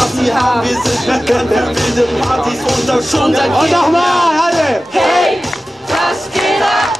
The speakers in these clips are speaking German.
was sie haben. Wir sind bekannt für wilde Partys und das schon seit Und nochmal, alle! Hey, was geht ab?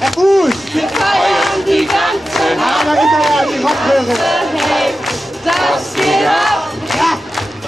Herr Fuß! Wir feiern die ganze da ist er ja, die Kopfhörer. Hey, das geht ab.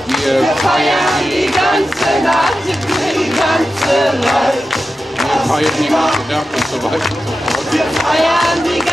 Wir feiern die ganze Nacht, die ganze Nacht. feiern die ganze Nacht und so weiter. Wir feiern die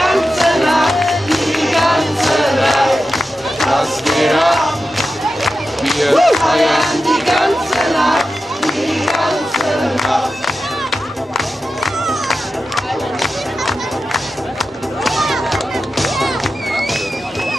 feiern Die ganze Nacht, die ganze Nacht.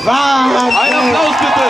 Wahnsinn! Ein Applaus bitte!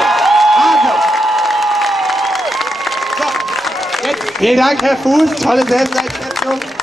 So, jetzt, vielen Dank, Herr Fuß, tolle Selbsteinschätzung.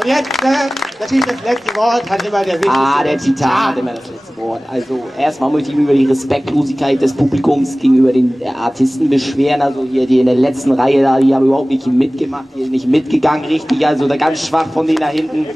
Und jetzt, äh, natürlich das letzte Wort hat immer der wichtigste. Ah, der Titan hat immer das letzte Wort. Also erstmal möchte ich mich über die Respektlosigkeit des Publikums gegenüber den äh, Artisten beschweren. Also hier die in der letzten Reihe da, die haben überhaupt nicht mitgemacht, die sind nicht mitgegangen richtig. Also da ganz schwach von denen da hinten.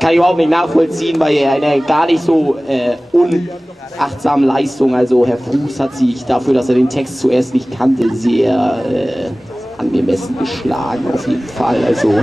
Kann ich überhaupt nicht nachvollziehen, weil eine gar nicht so äh, unachtsamen Leistung. Also Herr Fuß hat sich dafür, dass er den Text zuerst nicht kannte, sehr äh, angemessen geschlagen auf jeden Fall. Also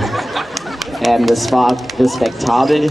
ähm, das war respektabel,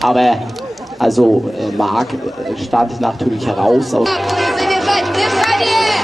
aber also äh, Marc äh, stand natürlich heraus aus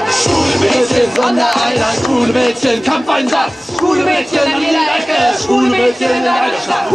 Schwule Mädchen, Sondereinheit, schwule Mädchen, Kampfeinsatz. Schwule Mädchen an jeder Ecke, schwule Mädchen in einer Stadt.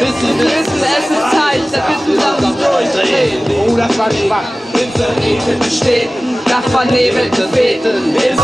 Bis sie wissen, es ist Zeit, damit wir zusammen durchdrehen. Oh, das war schwach. In verregneten Städten, nach vernebelten Beeten, in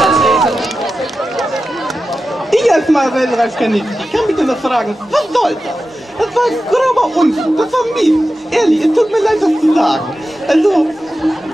Ich als kenne ich. Ich kann mich nur fragen, was soll das? Das war grober Unfug, das war mies. Ehrlich, es tut mir leid, das zu sagen. Also,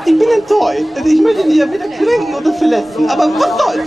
ich bin enttäuscht. Also, ich möchte dich ja weder kränken oder verletzen, aber was soll das?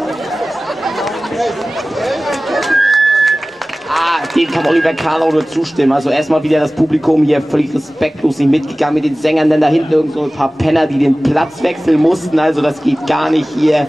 Ah, dem kann Oliver Karlau nur zustimmen. Also erstmal wieder das Publikum hier völlig respektlos nicht mitgegangen mit den Sängern, denn da hinten irgend so ein paar Penner, die den Platz wechseln mussten. Also das geht gar nicht hier.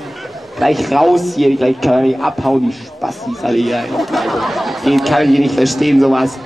Gleich raus hier, gleich kann mich abhauen, die Spastis alle hier. Also, den kann ich hier nicht verstehen, sowas.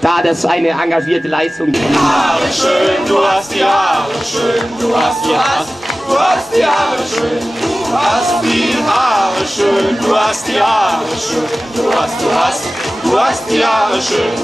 Da das eine engagierte Leistung. Haare schön, du hast die Haare schön, du hast die Haare, du hast die Haare schön, du hast die Haare schön, du hast die Haare schön, du hast, du hast, du hast die Haare schön.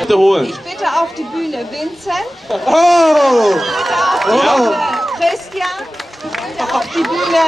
Bitte holen. Ich bitte auf die Bühne Vincent, Oh! bitte auf die Bühne Christian, bitte auf die Bühne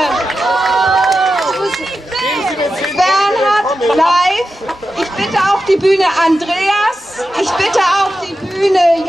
Bernhard live, ich bitte auf die Bühne Andreas, ich bitte auf die Bühne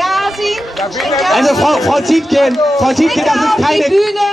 Yasin, Also Frau, Frau Tietgen, Frau Tietgen, das auf ist die keine... Bühne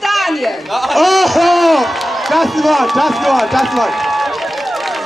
Daniel. Oh! Das Wort, das Wort, das Wort.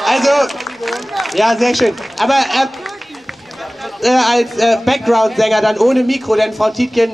Also, ja, sehr schön. Aber äh, äh, als äh, Background-Sänger dann ohne Mikro, denn Frau Tietgen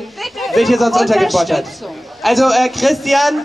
wird hier sonst untergebuttert. Unterstützung. Also, äh, Christian,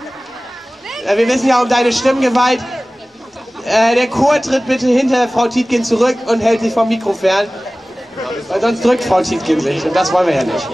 äh, wir wissen ja um deine Stimmgewalt. Äh, der Chor tritt bitte hinter Frau Tietgen zurück und hält sich vom Mikro fern. Weil sonst drückt Frau Tietgen sich und das wollen wir ja nicht.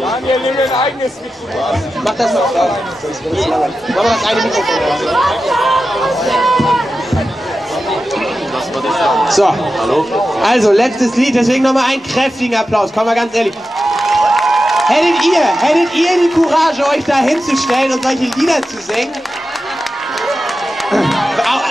Mach das mal. Mach mal das eine Mikrofon. So. Also, letztes Lied, deswegen nochmal einen kräftigen Applaus. Komm mal ganz ehrlich. Hättet ihr, hättet ihr die Courage, euch da hinzustellen und solche Lieder zu singen?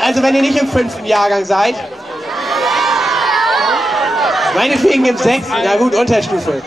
Also wenn ihr nicht im fünften Jahrgang seid. Meinetwegen im sechsten, na gut, Unterstufe.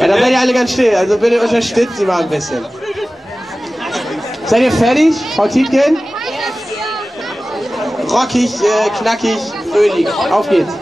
Ja, dann seid ihr alle ganz still, also bitte unterstützt sie mal ein bisschen. Seid ihr fertig, Frau Tietgen? Rockig, äh, knackig, fröhlich. Auf geht's.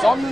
Frauen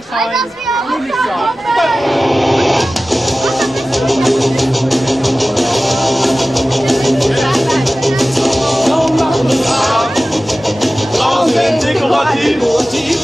dekorativ,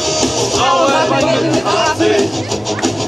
Frauen sind 80.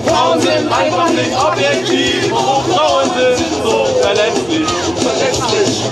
Frauen sind einfach nicht objektiv, Frauen sind so verletzlich. Verletzlich.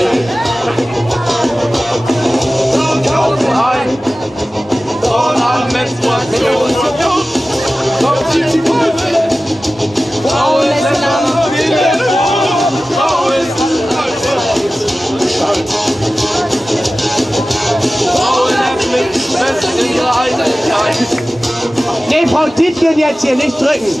Jetzt hier nicht drücken.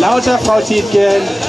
Lauter, Frau Tietgen.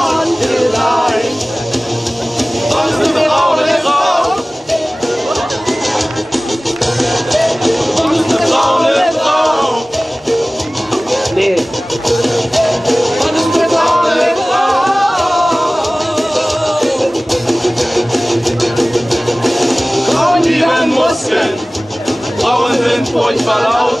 Furchtbar laut.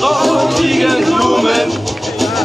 Frauen liegen Blumen,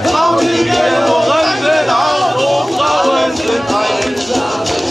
Frauen liegen Orangenhaut. Oh, Frauen sind eine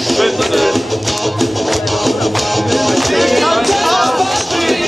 Spitze.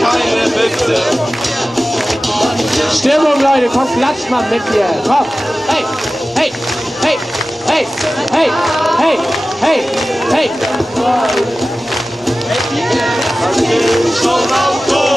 Keine Witze. Stimmung, Leute, komm, klatscht mal mit hier. Komm. Hey, hey, hey, hey, hey, hey, hey, hey. Schon auf Dunkelheit.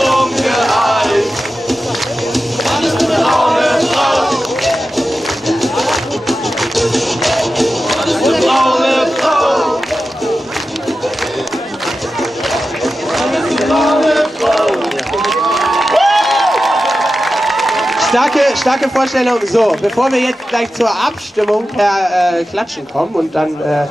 Starke, starke Vorstellung. So, bevor wir jetzt gleich zur Abstimmung per äh, Klatschen kommen und dann äh,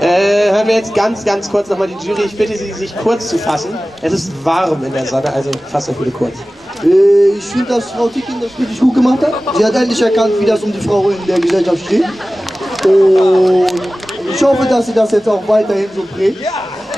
äh, hören wir jetzt ganz, ganz kurz nochmal die Jury. Ich bitte Sie, sich kurz zu fassen. Es ist warm in der Sonne, also fasst euch bitte kurz. Äh, Ich finde, dass Frau Tickin das richtig gut gemacht hat. Sie hat endlich erkannt, wie das um die Frau in der Gesellschaft steht. Und ich hoffe, dass sie das jetzt auch weiterhin so prägt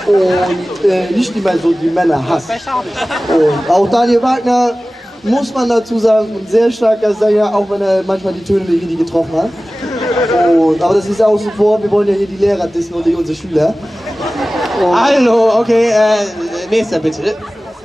und äh, nicht mehr so die Männer hasst. Und auch Daniel Wagner, muss man dazu sagen, ein sehr starker Sänger, auch wenn er manchmal die Töne nicht richtig getroffen hat. Und, aber das ist außen vor, wir wollen ja hier die Lehrer dissen und nicht unsere Schüler. Hallo, okay, äh, nächster bitte.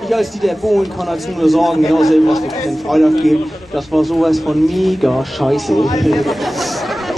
Ich als Dieter Bohlen kann als nur sagen, ja, sehen, was wir den Freitag geben. Das war sowas von mega scheiße.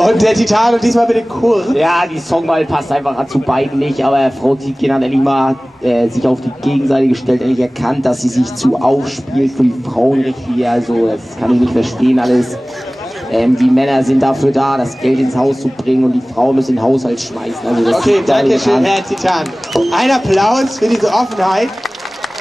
Und der Titan und diesmal bitte kurz. Ja, die Songwahl passt einfach zu beiden nicht, aber Frau Tietgen hat endlich mal äh, sich auf die Gegenseite gestellt, endlich erkannt, dass sie sich zu aufspielt für die Frauenrechte hier. Also, das kann ich nicht verstehen alles. Ähm, die Männer sind dafür da, das Geld ins Haus zu bringen und die Frauen müssen den Haushalt schmeißen. Also das Okay, danke schön, an. Herr Titan. Ein Applaus für diese Offenheit,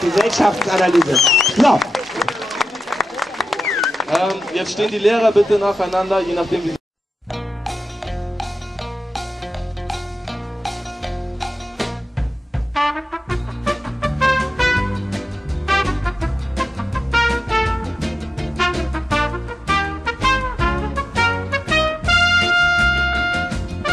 Gesellschaftsanalyse. So, Ähm, jetzt stehen die Lehrer bitte nacheinander, je nachdem wie